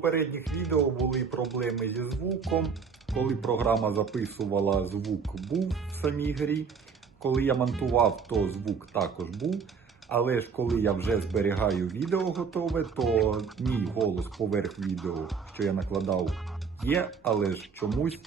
попередніх відео були проблеми зі звуком. Коли програма записувала, звук був в самій грі. Коли я монтував, то звук також був. Але ж коли я вже зберігаю відео готове, то мій голос поверх відео, що я накладав, є, але ж чомусь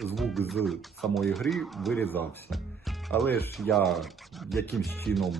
звук з самої гри вирізався. Але ж я якимсь чином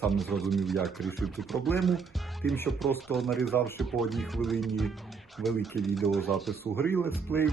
сам не зрозумів, як рішив цю проблему, тим, що просто нарізавши по одній хвилині велике відео запису гри летсплей,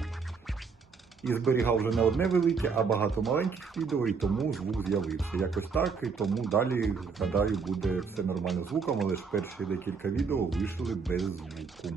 і зберігав вже не одне велике, а багато маленьких відео, і тому звук з'явився. Якось так, і тому далі, гадаю, буде все нормально звуком, але ж перші декілька відео вийшли без звуку.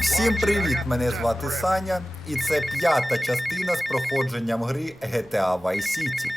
Всім привіт! Мене звати Саня, і це п'ята частина з проходженням гри GTA Vice City.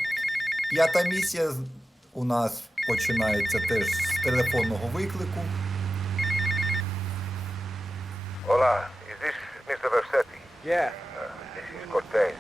П'ята місія у нас починається теж з телефонного виклику. Hola, is this Mr. Versetti? Yeah, Uh, this is Cortez.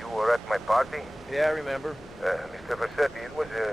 You were at my party? yeah, I remember. Uh, Mr. Versetti, it was a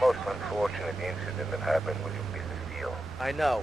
most unfortunate incident that happened with your business deal. I know.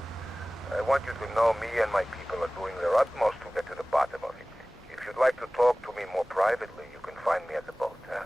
I want you to know me and my people are doing their utmost to get to the bottom of it. If you'd like to talk to me more privately, you can find me at the boat, huh?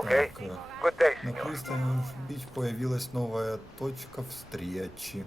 Okay? Так, е, Good day, На senor. пристані біч появилась нова точка встречі.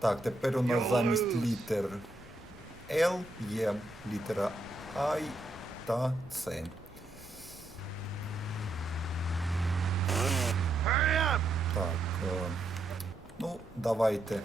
Так, тепер у нас замість літер L є літера I та C. Так. е, Ну, давайте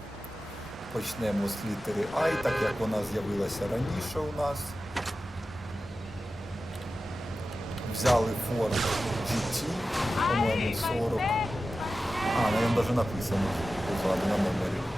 почнемо з літери I, так як вона з'явилася раніше у нас. Взяли Ford GT, по-моєму, 40. А, на ньому навіть написано позаду на номері.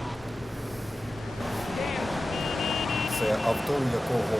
Це авто, у якого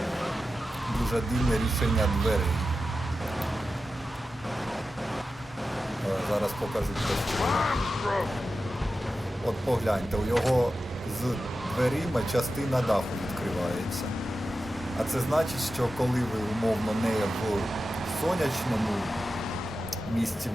дуже дивне рішення дверей. Зараз покажу. От погляньте, у його з дверима частина даху відкривається. А це значить, що коли ви умовно не в сонячному місті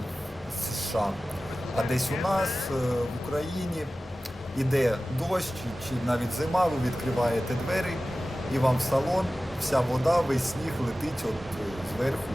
США, а десь у нас е, в Україні іде дощ чи навіть зима, ви відкриваєте двері і вам в салон вся вода, весь сніг летить от е, зверху,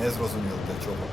не зрозуміло для чого.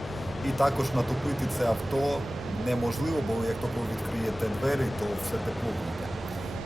І також натопити це авто неможливо, бо як тільки ви відкриєте двері, то все тепло вийде.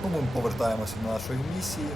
Ну, ми повертаємося до нашої місії.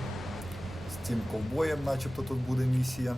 З цим ковбоєм, начебто тут буде місія.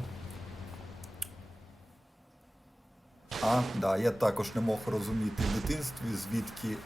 А, да, я також не мог розуміти в дитинстві, звідки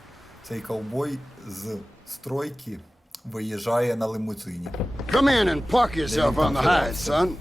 цей ковбой з стройки виїжджає на лимузині. Come in and park yourself on the hide, son.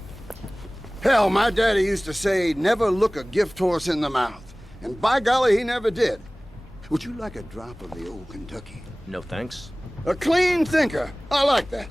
Hell, my daddy used to say, never look a gift horse in the mouth. And by golly, he never did. Would you like a drop of the old Kentucky? No thanks. A clean thinker. I like that.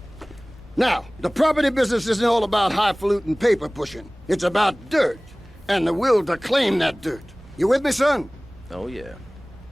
Now, the property business isn't all about highfalutin paper pushing. It's about dirt and the will to claim that dirt. You with me, son? Oh, yeah.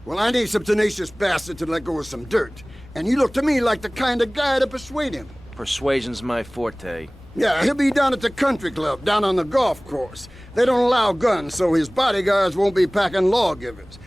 Well, I need some tenacious bastard to let go of some dirt. And you look to me like the kind of guy to persuade him. Persuasion's my forte. Yeah, he'll be down at the country club, down on the golf course. They don't allow guns, so his bodyguards won't be packing lawgivers.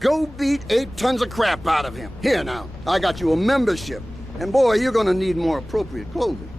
Go beat eight tons of crap out of him. Here now, I got you a membership. And boy, you're gonna need more appropriate clothing.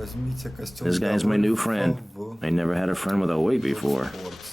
Візьміться костюм. This guy's my new friend. в I never had a friend with a wig before. Фордс.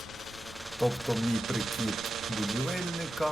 Тобто мій прикид будівельника,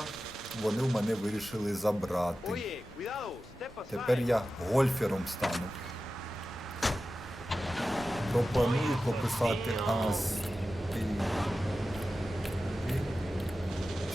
вони в мене вирішили забрати. Тепер я гольфером стану. Пропоную пописати АС,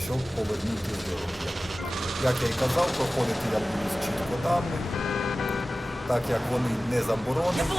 щоб повернути здоров'я. Як я й казав, проходити я буду з чіткодами, так як вони не заборонені.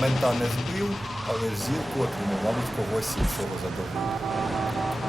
Мента не збив, але ж зірку отримав, мабуть, когось іншого задовив.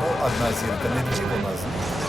Ну, одна зірка не дві, вона зникне.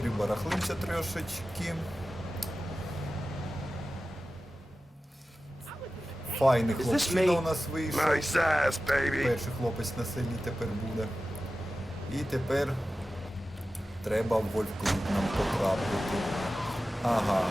Прибарахлимося трошечки. Файний хлопчина у нас вийшов. Перший хлопець на селі тепер буде. І тепер треба в нам потрапити. Ага.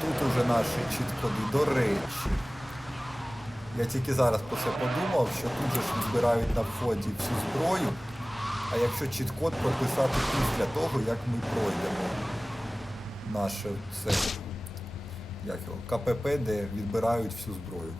Тут уже наші чіткоди. До речі. Я тільки зараз про це подумав, що тут же ж збирають на вході всю зброю. А якщо чіт-код прописати після того, як ми пройдемо наше це як його, КПП, де відбирають всю зброю.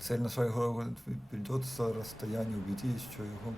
Цель нашого ігрового придеться розстояння убити, що його.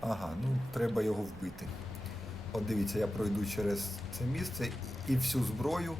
Ага, ну треба його вбити. От дивіться, я пройду через це місце і всю зброю.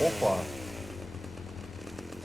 Опа!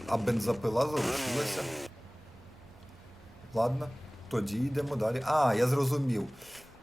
А бензопила залишилася. Ладно, тоді йдемо далі. А, я зрозумів.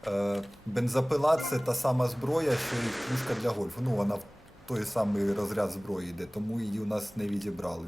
Е, бензопила це та сама зброя, що і пушка для гольфу. Ну, вона в той самий розряд зброї йде, тому її у нас не відібрали.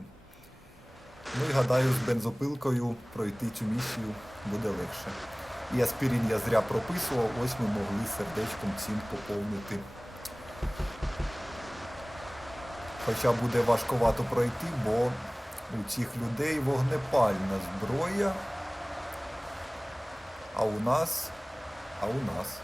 Ну і гадаю, з бензопилкою пройти цю місію буде легше. І аспірин я зря прописував, ось ми могли сердечком цим поповнити. Хоча буде важковато пройти, бо у цих людей вогнепальна зброя. А у нас. А у нас.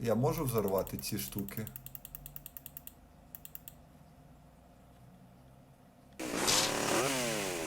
Я можу взорвати ці штуки?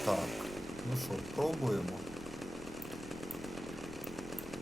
Так, ну що, пробуємо.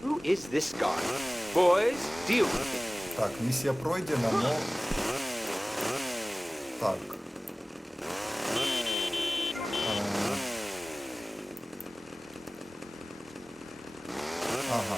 Who is this guy? Boys, deal with it. Так, місія пройдена, но... Так. Ага.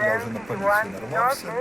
Я вже на поліцію нарвався.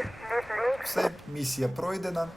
Все, місія пройдена.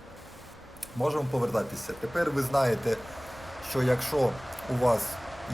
Можемо повертатися. Тепер ви знаєте, що якщо у вас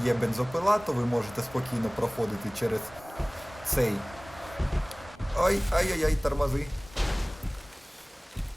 є бензопила, то ви можете спокійно проходити через цей. Ай, ай-яй-яй, тормози.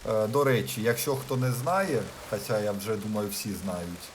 Е, До речі, якщо хто не знає, хоча я вже думаю всі знають,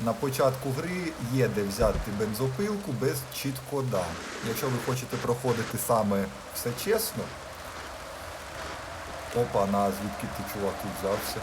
на початку гри є де взяти бензопилку без чіт-кода. Якщо ви хочете проходити саме все чесно. Опа, на звідки ти чувак тут взявся?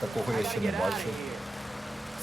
Такого я ще не бачив.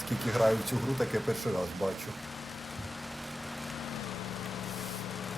Скільки граю в цю гру, таке перший раз бачу.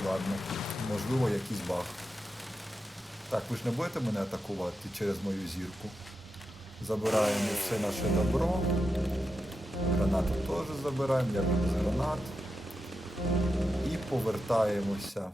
Ладно, можливо якийсь баг. Так, ви ж не будете мене атакувати через мою зірку. Забираємо все наше добро. Гранату теж забираємо, як без гранат. І повертаємося.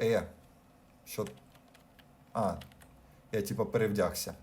Е, що. А, я типа перевдягся.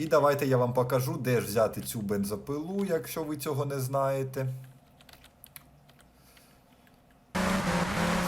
І давайте я вам покажу, де ж взяти цю бензопилу, якщо ви цього не знаєте.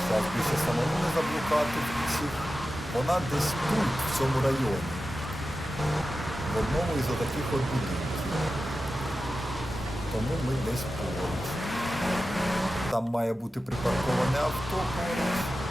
Зараз більше самому не заблукати всіх. Вона десь тут, в цьому районі. В одному із отаких от будинків. Тому ми десь поруч. Там має бути припарковане авто поруч.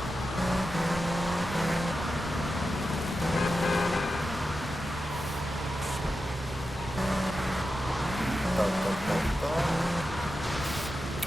Так, так, так, так.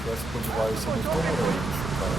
Я сподіваюся, не в тому районі шукаємо.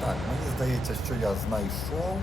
Так, мені здається, що я знайшов.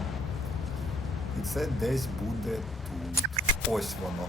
І це десь буде тут. Ось воно.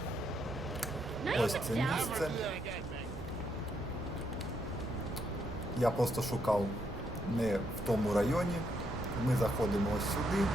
Ось це місце. Я просто шукав не в тому районі. Ми заходимо ось сюди.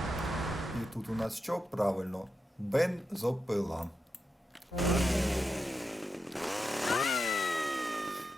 І тут у нас що? Правильно. Бензопила.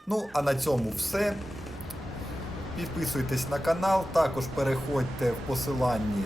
Ну, а на цьому все. Підписуйтесь на канал, також переходьте в посиланні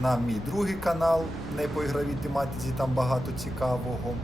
на мій другий канал, не по ігровій тематиці, там багато цікавого.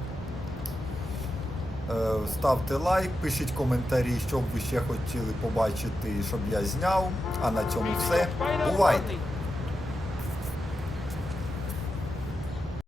Е, Ставте лайк, пишіть коментарі, що б ви ще хотіли побачити, щоб я зняв. А на цьому все. Бувайте!